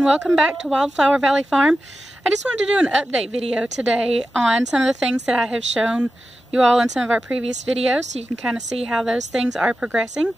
and welcome back to Wildflower Valley Farm. I just wanted to do an update video today on some of the things that I have shown you all in some of our previous videos so you can kind of see how those things are progressing.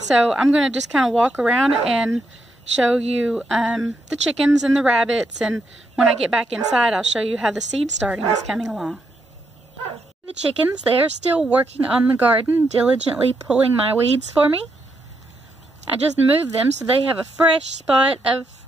So I'm going to just kind of walk around and show you um, the chickens and the rabbits and when I get back inside I'll show you how the seed starting is coming along. The chickens, they are still working on the garden, diligently pulling my weeds for me. I just moved them so they have a fresh spot of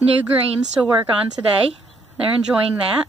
new greens to work on today. They're enjoying that.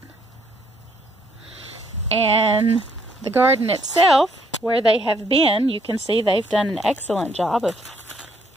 And the garden itself, where they have been, you can see they've done an excellent job of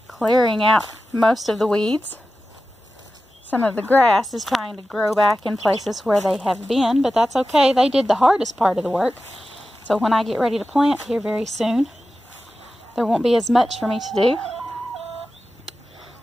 clearing out most of the weeds. Some of the grass is trying to grow back in places where they have been, but that's okay. They did the hardest part of the work. So when I get ready to plant here very soon, there won't be as much for me to do.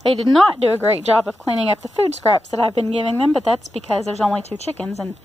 They did not do a great job of cleaning up the food scraps that I've been giving them, but that's because there's only two chickens and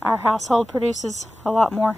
our household produces a lot more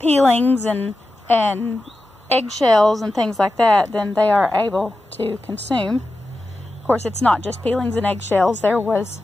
peelings and and eggshells and things like that than they are able to consume. Of course, it's not just peelings and eggshells. There was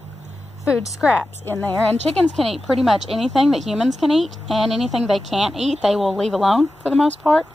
food scraps in there, and chickens can eat pretty much anything that humans can eat, and anything they can't eat, they will leave alone for the most part.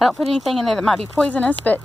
I don't put anything in there that might be poisonous, but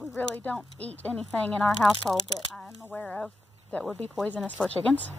we really don't eat anything in our household that I'm aware of that would be poisonous for chickens.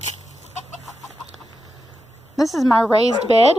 This is my raised bed.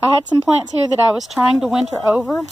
I had some plants here that I was trying to winter over,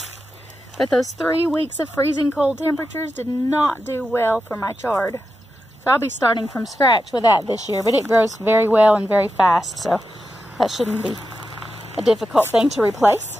but those three weeks of freezing cold temperatures did not do well for my chard. So I'll be starting from scratch with that this year, but it grows very well and very fast, so that shouldn't be a difficult thing to replace.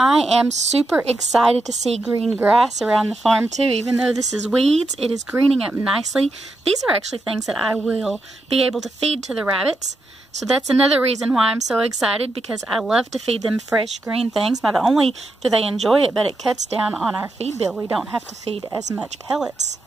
I am super excited to see green grass around the farm too. Even though this is weeds, it is greening up nicely. These are actually things that I will be able to feed to the rabbits. So that's another reason why I'm so excited because I love to feed them fresh green things. Not only do they enjoy it, but it cuts down on our feed bill. We don't have to feed as much pellets.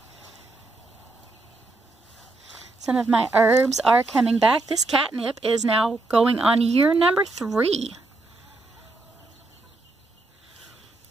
Some of my herbs are coming back. This catnip is now going on year number three.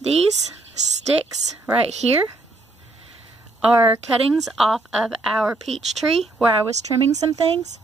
These sticks right here are cuttings off of our peach tree where I was trimming some things.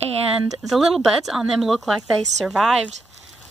And the little buds on them look like they survived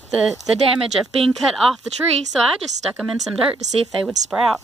the, the damage of being cut off the tree. So I just stuck them in some dirt to see if they would sprout.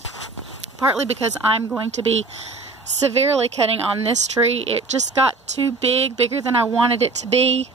Partly because I'm going to be severely cutting on this tree. It just got too big, bigger than I wanted it to be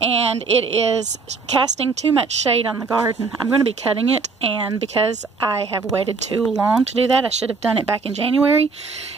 and it is casting too much shade on the garden. I'm going to be cutting it and because I have waited too long to do that, I should have done it back in January.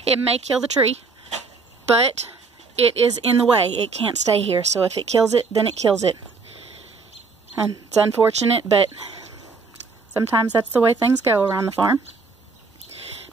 It may kill the tree, but it is in the way. It can't stay here, so if it kills it, then it kills it. And it's unfortunate, but sometimes that's the way things go around the farm.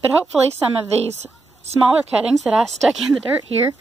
But hopefully some of these smaller cuttings that I stuck in the dirt here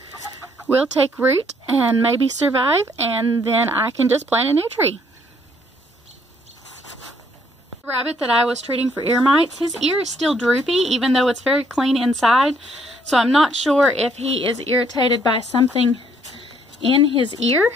will take root and maybe survive and then I can just plant a new tree. The rabbit that I was treating for ear mites, his ear is still droopy even though it's very clean inside. So I'm not sure if he is irritated by something in his ear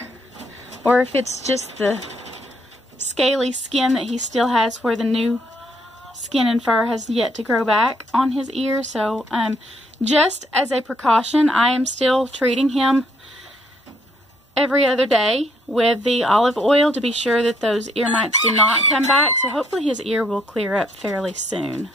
or if it's just the scaly skin that he still has where the new skin and fur has yet to grow back on his ear. So um, just as a precaution, I am still treating him every other day with the olive oil to be sure that those ear mites do not come back. So hopefully his ear will clear up fairly soon.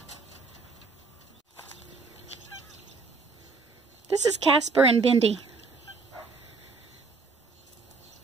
This is Casper and Bendy.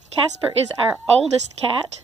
Casper is our oldest cat.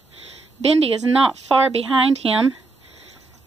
Bendy is not far behind him.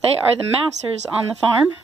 They are the mousers on the farm.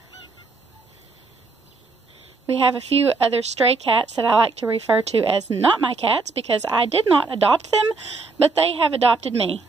We have a few other stray cats that I like to refer to as not my cats because I did not adopt them, but they have adopted me.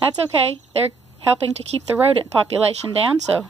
That's okay. They're helping to keep the rodent population down, so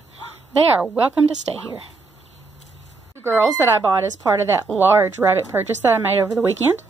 they are welcome to stay here. The girls that I bought as part of that large rabbit purchase that I made over the weekend,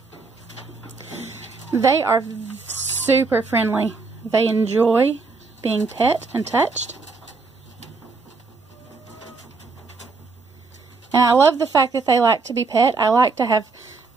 they are super friendly. They enjoy being pet and touched. And I love the fact that they like to be pet. I like to have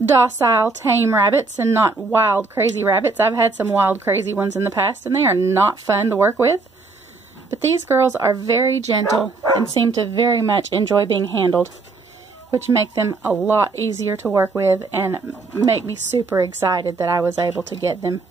docile, tame rabbits and not wild, crazy rabbits. I've had some wild, crazy ones in the past, and they are not fun to work with. But these girls are very gentle and seem to very much enjoy being handled. which make them a lot easier to work with and make me super excited that I was able to get them.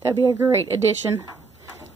That'd be a great addition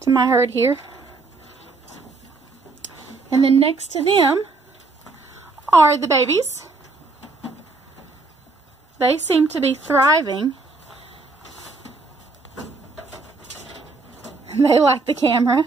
to my herd here. And then next to them are the babies. They seem to be thriving. They like the camera.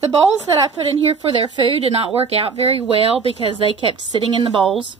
The bowls that I put in here for their food did not work out very well because they kept sitting in the bowls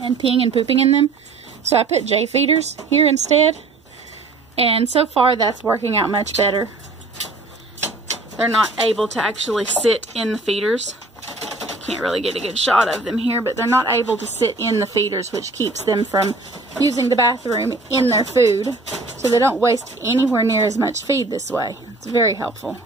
and peeing and pooping in them. So I put J feeders here instead. And so far that's working out much better. They're not able to actually sit in the feeders. Can't really get a good shot of them here, but they're not able to sit in the feeders, which keeps them from using the bathroom in their food. So they don't waste anywhere near as much feed this way. It's very helpful.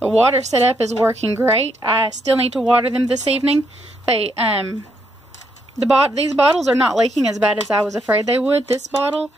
The water setup is working great. I still need to water them this evening. They um the bot these bottles are not leaking as bad as I was afraid they would. This bottle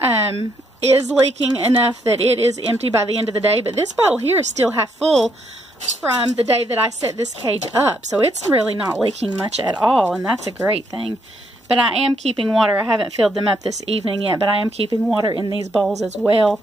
um is leaking enough that it is empty by the end of the day, but this bottle here is still half full from the day that I set this cage up. So it's really not leaking much at all, and that's a great thing. But I am keeping water. I haven't filled them up this evening yet, but I am keeping water in these bowls as well.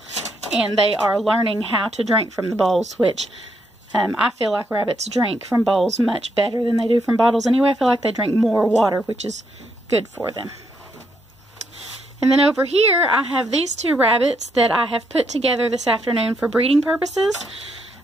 And they are learning how to drink from the bowls, which um, I feel like rabbits drink from bowls much better than they do from bottles. Anyway, I feel like they drink more water, which is good for them. And then over here, I have these two rabbits that I have put together this afternoon for breeding purposes.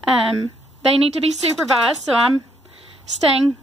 Um, they need to be supervised, so I'm staying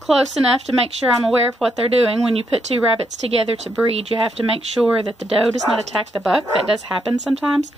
close enough to make sure I'm aware of what they're doing. When you put two rabbits together to breed, you have to make sure that the doe does not attack the buck. That does happen sometimes.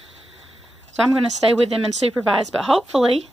So I'm going to stay with them and supervise, but hopefully,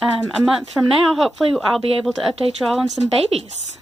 um, a month from now, hopefully I'll be able to update you all on some babies.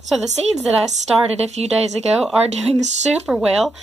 So the seeds that I started a few days ago are doing super well.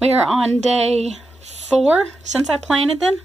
We are on day four since I planted them.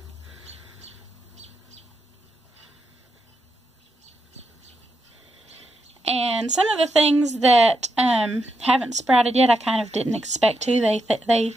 And some of the things that um, haven't sprouted yet, I kind of didn't expect to. They th they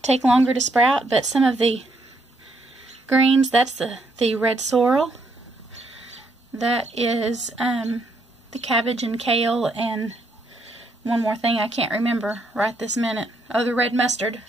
take longer to sprout, but some of the greens, that's the, the red sorrel. That is um, the cabbage and kale and one more thing I can't remember right this minute. Oh, the red mustard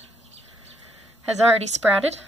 has already sprouted.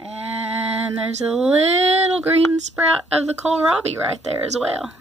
And there's a little green sprout of the kohlrabi right there as well.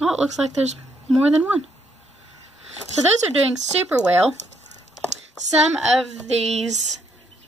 Oh, it looks like there's more than one. So those are doing super well. Some of these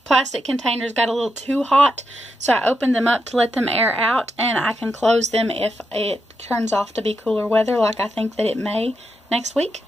plastic containers got a little too hot, so I opened them up to let them air out, and I can close them if it turns off to be cooler weather like I think that it may next week.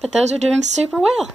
But those are doing super well.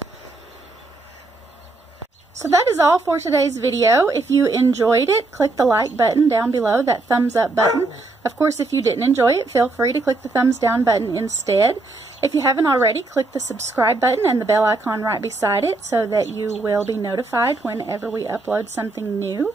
So that is all for today's video. If you enjoyed it, click the like button down below, that thumbs up button. Of course, if you didn't enjoy it, feel free to click the thumbs down button instead. If you haven't already, click the subscribe button and the bell icon right beside it so that you will be notified whenever we upload something new.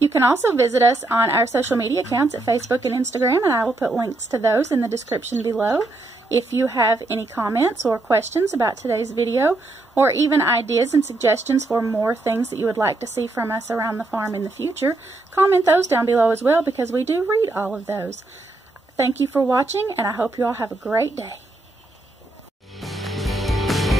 You can also visit us on our social media accounts at Facebook and Instagram, and I will put links to those in the description below. If you have any comments or questions about today's video, or even ideas and suggestions for more things that you would like to see from us around the farm in the future, comment those down below as well because we do read all of those. Thank you for watching, and I hope you all have a great day.